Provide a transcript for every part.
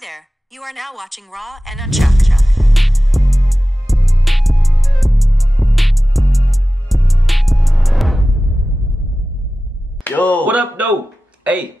Hi there. You are now watching Raw and Unchucked. Yo, What up, though? Hey,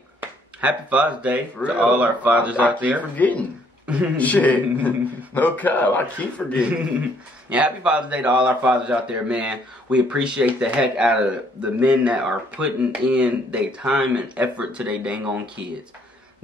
happy Father's Day For to real? all our fathers I, I out keep there. forgetting. Shit, no cap. I keep forgetting. Yeah, happy Father's Day to all our fathers out there, man. We appreciate the heck out of the men that are putting in their time and effort to their dang on kids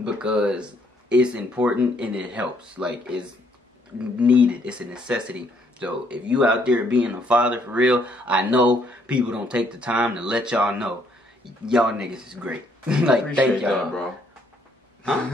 because it's important and it helps. Like, it's needed, it's a necessity. So, if you out there being a father for real, I know people don't take the time to let y'all know. Y'all niggas is great. like, Appreciate thank y'all. that, bro. Huh?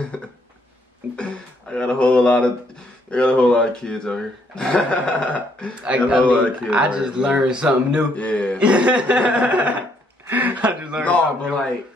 I got a whole lot of, I got a whole lot of kids out here. I, I, Got a whole lot mean, of kids I out here, just learned something new. Yeah. I just learned no, something but new. like,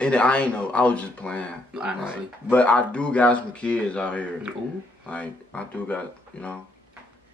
and I ain't know. I was just playing. Honestly. Like, but I do got some kids out here. Ooh. Like, I do got, you know,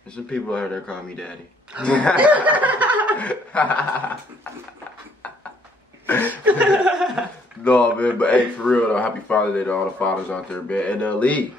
there's some people out here that call me daddy. no, man, but hey, for real though, happy Father's Day to all the fathers out there, man. And uh, Lee,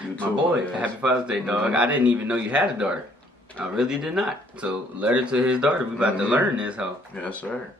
you too, My boy, happy Father's Day, dog. Mhm. I didn't even know you had a daughter. I really did not. So, letter to his daughter. We about to Mhm. learn this, hoe. Yes, sir.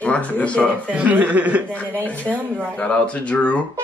If Drew That's didn't all. film it, then it ain't filmed right. Shout out to Drew.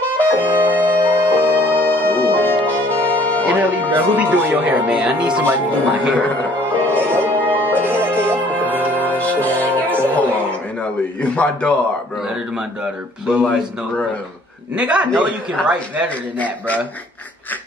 NLE, bro, who be doing your hair, man? I need somebody to do my hair. Hold on, NLE, you my dog, bro. Letter to my daughter, please. but like, no. bro, Nigga, I know you can write better than that, bro.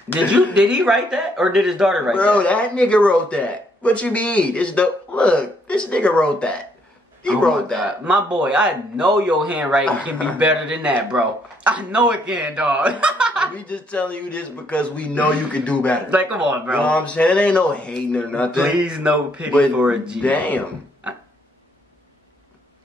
Did you? Did he write that, or did his daughter write bro, that? Bro, that nigga wrote that. What you mean? This the look. This nigga wrote that. He Oh wrote that. My boy, I know your handwriting can be better than that, bro. I know it can, dog. we just telling you this because we know you can do better. like, come on, bro. you know what. I'm saying? It ain't no hating or nothing. Please, no pity But for a G. damn. I-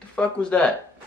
The fuck was that?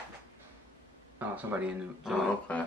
Oh, somebody in the. Oh, okay.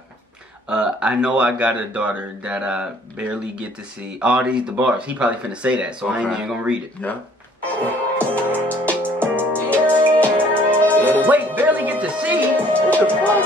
Uh, I know I got a daughter that I barely get to see. All these the bars. He probably finna say that, so I ain't even gonna read it. Yeah. The fuck?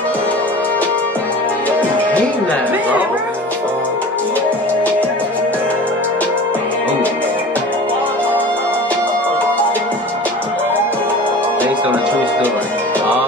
Based on a true story.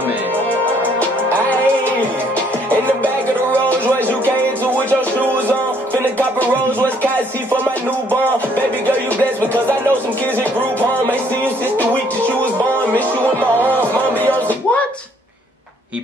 Man.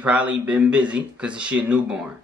Probably been busy because she a newborn.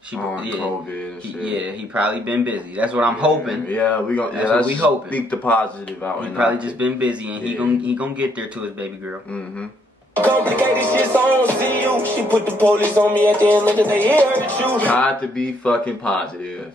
She, On yeah, COVID he, yeah, he probably been busy. That's what I'm hoping. Yeah, we gonna. That's yeah, what we hoping. Speak the positive out. He and probably just the- been busy, and he Yeah. gon' he gonna get there to his baby girl. Mm-hmm. Complicated shit, so I don't see you. She put the police on me at the end of the day. It hurt you. Got to be fucking positive.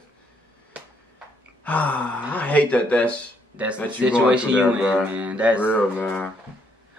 I hate that. That's That's the that you situation you that, in, man. That's real, man.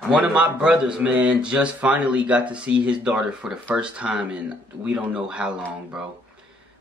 One of my brothers, man, just finally got to see his daughter for the first time in we don't know how long, bro.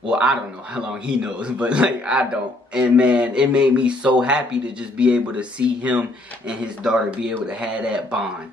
Well, I don't know how long he knows, but like I don't. And man, it made me so happy to just be able to see him and his daughter be able to have that bond.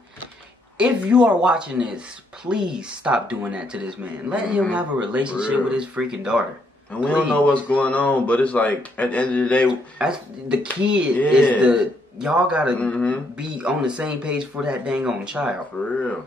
If you are watching this, please stop doing that to this man. Let him Mhm. have a relationship with his freaking daughter. And we don't know what's going on, but it's like at the end of the day, That's the kid Yeah. is the y'all gotta Mhm. be on the same page for that dang on child. for real.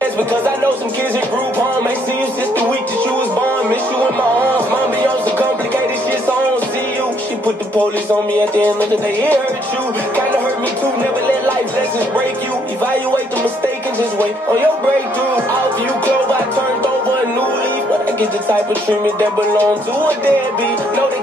It's because I know some kids in group home. Ain't seen you since the week that you was born. Miss you in my arms. Mom be on some complicated shit, so I don't see you. She put the police on me at the end of the day. It hurt you. Kinda hurt me too. Never let life lessons break you. Evaluate the mistake and just wait on your breakthrough. Off you clove, I turned over a new leaf. But I get the type of treatment that belongs to a deadbeat. Know the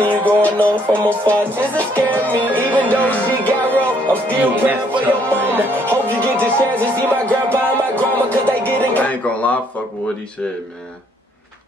See you growing up from afar just to scare me. Even though she got rough, I'm still praying for your mama. Hope you get the chance to see my grandpa and my grandma, cause they didn't I ain't gonna lie, fuck with what he said, man.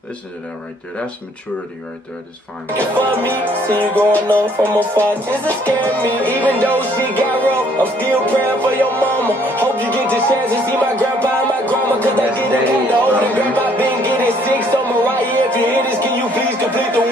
Listen to that right there. That's maturity right there. Just fine. for me. See you growing up from afar just to scare me. Even though she got rough, I'm still praying for your mama. Hope you get the chance to see my grandpa and my grandma, cause they That's didn't daddy, got the older grandpa been getting sick. So Mariah, if you hear this, can you please complete the wish?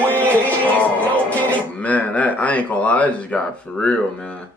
No pity. Man, that I ain't gonna lie. I just got for real, man.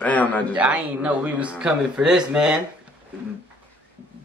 Damn, that just. I ain't know we was coming for this, man.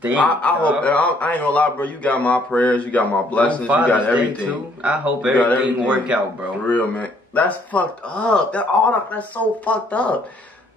Damn, I, I hope. I, I ain't gonna lie, bro. You got my prayers, you got my blessings, you got everything. too. I hope You got everything, work out, bro. For real, man. That's fucked up. That all that's so fucked up.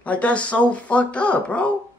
Like that's so fucked up, bro.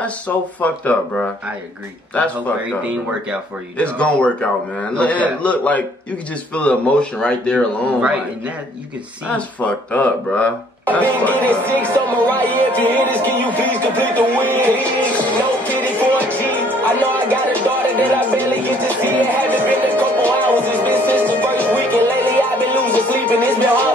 That's so fucked up, bro. I agree. That's I hope fucked up, everything bro. work out for you. It's dog. gonna work out, man. Look, cap. and look, like you can just feel the emotion right there alone. right, like, and that you can see. that's fucked up, bro. That's Been fucked getting up.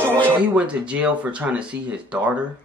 So in. he went to jail for trying to see his daughter.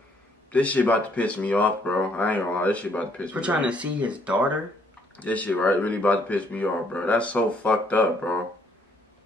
This shit about to piss me off, bro. I ain't gonna lie. This shit about to piss For me off. For trying to see his daughter. This shit right really about to piss me off, bro. That's so fucked up, bro.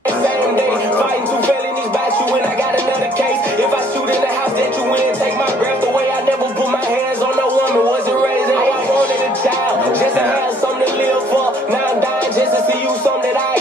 Same day, fighting two felonies by you, and I got another case. If I shoot in the house that you in, take my breath away. I never put my hands on no woman, wasn't raised how I wanted a child. Just to have something to live for. Now I'm dying just to see you something that I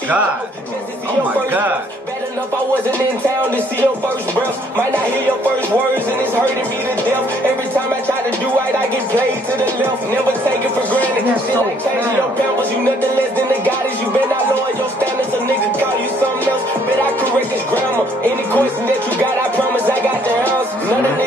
my God. Just to see Oh my God. Bad enough I wasn't in town to see your first breath. Might not hear your first words, and it's hurting me to death. Every time I try to do right, I get played to the left. Never take it for granted. That's so like changing your pampers, you nothing less than the goddess. You been not lower your standards, a nigga call you something else. Bet I correct his grammar. Any question that you got, I promise I got the answer. Another nigga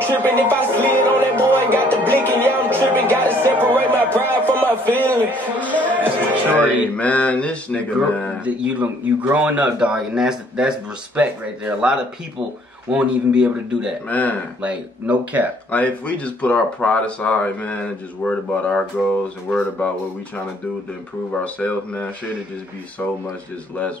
nigga, Gro- man. th- you you growing up, dog, and that's that's respect right there. A lot of people won't even be able to do that. Man. Like no cap. Like if we just put our pride aside, man, and just worried about our goals and worried about what we trying to do to improve ourselves, man, shit would just be so much just less,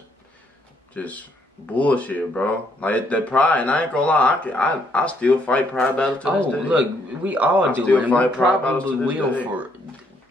just bullshit, bro. Like the pride, and I ain't gonna lie, I can, I, I still fight pride battles to Oh, this day. look, we all I do still it, and we fight pride battles to this will day. for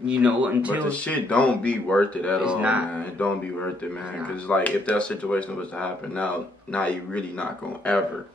you know until But the shit don't be worth it at It's all, not. man. It don't be worth it, man. Because like if that situation was to happen now, now you really not gonna ever,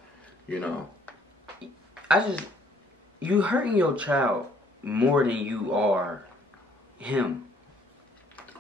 you know. I just you hurting your child more than you are him.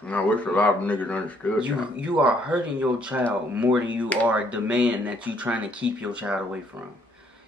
And I wish a lot of niggas understood. You that. you are hurting your child more than you are the man that you trying to keep your child away from.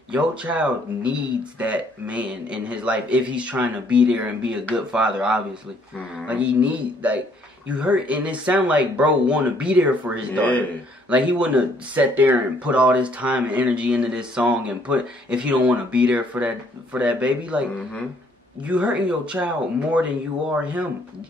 Your child needs that man in his life if he's trying to be there and be a good father, obviously. Mhm. Like he need like you hurt and it sound like bro want to be there for his daughter. Like he wouldn't have sat there and put all this time and energy into this song and put if he don't want to be there for that for that baby. Like Mm-hmm. you hurting your child more than you are him.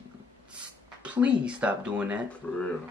Please stop doing that. For real.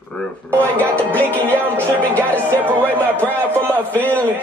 For real, for real. got the blinking, yeah, I'm tripping. Gotta separate my pride from my feelings.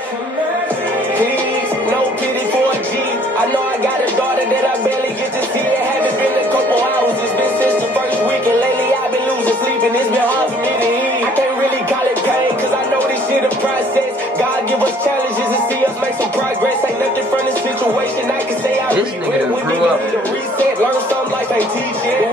Please, no pity for a G. I know I got a daughter that I barely get to see. It haven't been a couple hours. It's been since the first week, and lately I've been losing sleep, and it's been hard for me to eat. I can't really call it pain, cause I know this shit a process. God give us challenges and see us make some progress. Ain't nothing from the situation I can say I This nigga done We grew need up. reset, learn something life ain't teaching.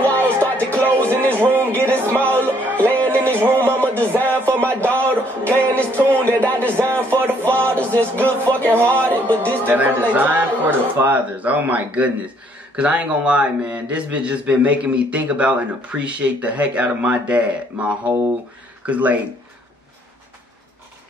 It's good fucking hearted, but this That I designed for the fathers. Oh my goodness. Cause I ain't gonna lie, man. This been just been making me think about and appreciate the heck out of my dad. My whole, cause like,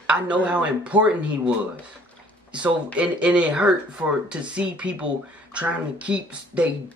I know how important he was. So and and it hurt for to see people trying to keep they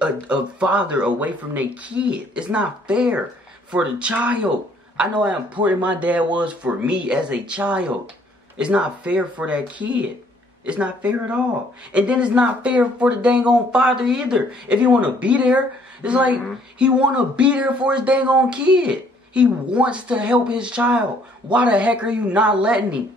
a, a father away from their kid. It's not fair for the child. I know how important my dad was for me as a child. It's not fair for that kid. It's not fair at all. And then it's not fair for the dang on father either. If he wanna be there, it's like mm-hmm. he wanna be there for his dang on kid. He wants to help his child. Why the heck are you not letting him?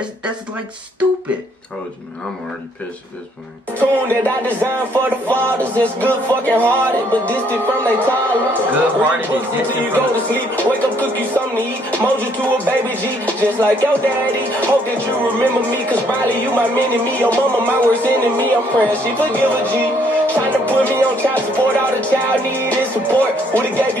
That's that's like stupid. Told you, man. I'm already pissed at this point. Tune that I designed for the fathers. It's good fucking hearted, but distant from they tolerance. Good-hearted and distant until you go to sleep. Wake up, cook you something to eat. Mold you to a baby G, just like your daddy. Hope that you remember me, cause probably you my mini me. Your mama my worst enemy. I'm praying she forgive a G. Trying to put me on child support. All the child needed support. Would've gave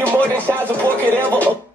you more than child support could ever.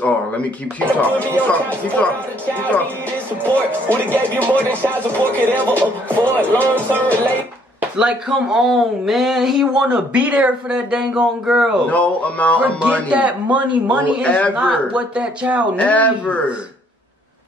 Oh, let me keep keep talking, keep talking, keep talking, keep talking. Needed support. Would've gave you more than child support could ever afford. Long term relate. Like, come on, man. He wanna be there for that dang on girl. No amount of money. Forget money. that money. Money will is ever, not what that child needs. ever,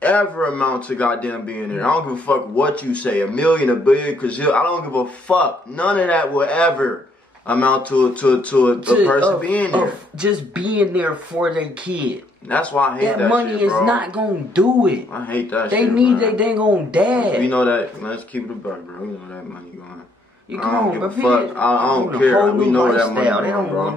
ever amount to goddamn being there. I don't give a fuck what you say, a million, a billion, cause quadrillion. I don't give a fuck. None of that will ever amount to to to a, a To- person of- being there. just being there for their kid. That's why I hate That, that, money shit, is not gonna do it. I hate that They shit. need man. their dang on dad. We know that. Let's keep it a buck, bro. We know that money going. You come on, give bro. People- fuck. I- I don't want a care. We know that money lifestyle. They don't bro. want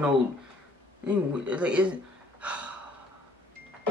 no. they- Like, it's,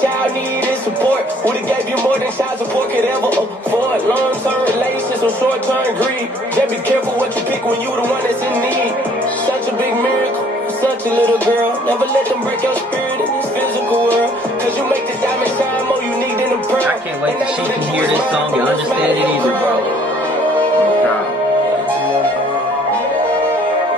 Child needed support. Would've gave you more than child support could ever afford. Long term relations or short term greed. Just be careful what you pick when you the one that's in need. Such a big miracle. Such a little girl. Never let them break your spirit in this physical world. Cause you make the diamond shine more unique than a pearl. I can't wait till she can hear this song and understand it either, bro. God.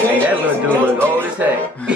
Hey, that little dude look old as heck.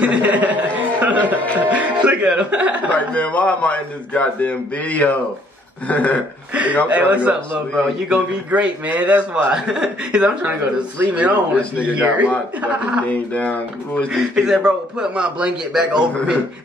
look at him. Like, man, why am I in this goddamn video? Nigga, Hey, what's up, little bro? You gonna be great, man. That's why. Cause I'm trying to go to sleep and I don't want This to be nigga here. got my fucking thing down. Who is these he said, bro, put my blanket back over me.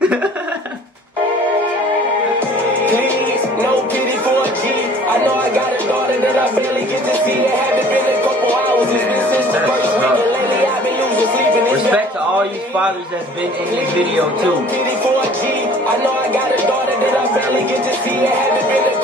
Please, no pity for a G. I know I got a daughter that I barely get to see. It haven't been a couple hours. It's been since the first week. tough. Lately I've been losing sleep. And Respect to all you fathers that's been in this video too. Pity for a G. I know I got a daughter that I barely get to see. It haven't been a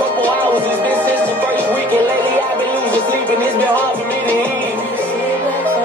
couple hours. It's been since the first week. And lately I've been losing sleep. And it's been hard for me to eat.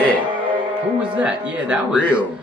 Yeah. Who was that? Yeah, that was Real.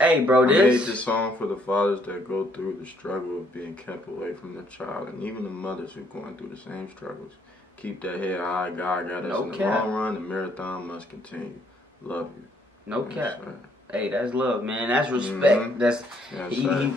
Hey, bro, this. I made this. this song for the fathers that go through the struggle of being kept away from their child, and even the mothers who are going through the same struggles. Keep that head high. God got us No in the cap. long run. The marathon must continue. Love you. No cap. sir. Hey, that's love, man. That's respect. Mhm. That's Yes, he, sir.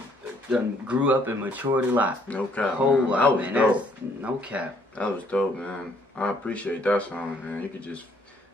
he grew up and matured a lot. No cap. Whole man. lot, that was man. dope. That's no cap. That was dope, man. I appreciate that song, man. You could just,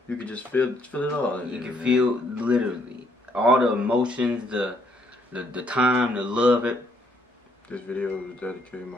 you could just feel, feel it all. You can feel literally all the emotions, the the the time, the love. It This video was dedicated to my.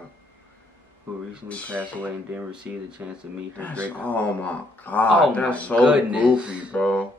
who recently passed away and didn't receive the chance to meet her That's, great. oh my god, Oh that's my so goodness. goofy, bro.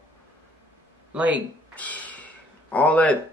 Like All that,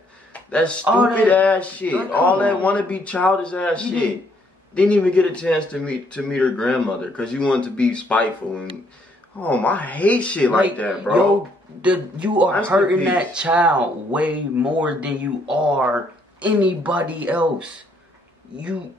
that All stupid that- ass shit, like, all that on. wanna be childish ass shit. Didn't even get a chance to meet to meet her grandmother because you wanted to be spiteful and. Oh, my, I hate shit like, that, bro. Yo, the, you are in hurting that child way more than you are anybody else. You,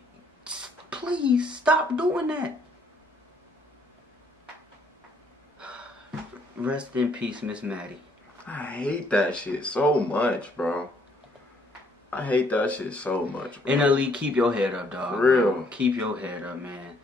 please stop doing that. Rest in peace, Miss Maddie. I hate that shit so much, bro. I hate that shit so much, bro. NLE, keep your head up, dog. For real. Keep your head up, man.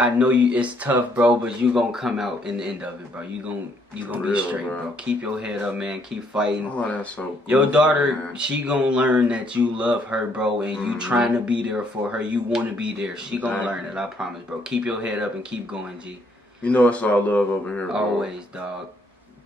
I know you. It's tough, bro, but you gonna come out in the end of it, bro. You gonna you gonna be straight, bro. bro. Keep your head up, man. Keep fighting. Oh, that's so. Your daughter, man. she gonna learn that you love her, bro, and you Mhm. trying to be there for her. You want to be there. She gonna Exactly. learn it. I promise, bro. Keep your head up and keep going, G. You know it's all love over here, bro. Always, dog.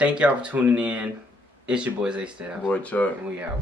Thank y'all for tuning in. It's your boy Zae Style. Boy Chuck. And we out.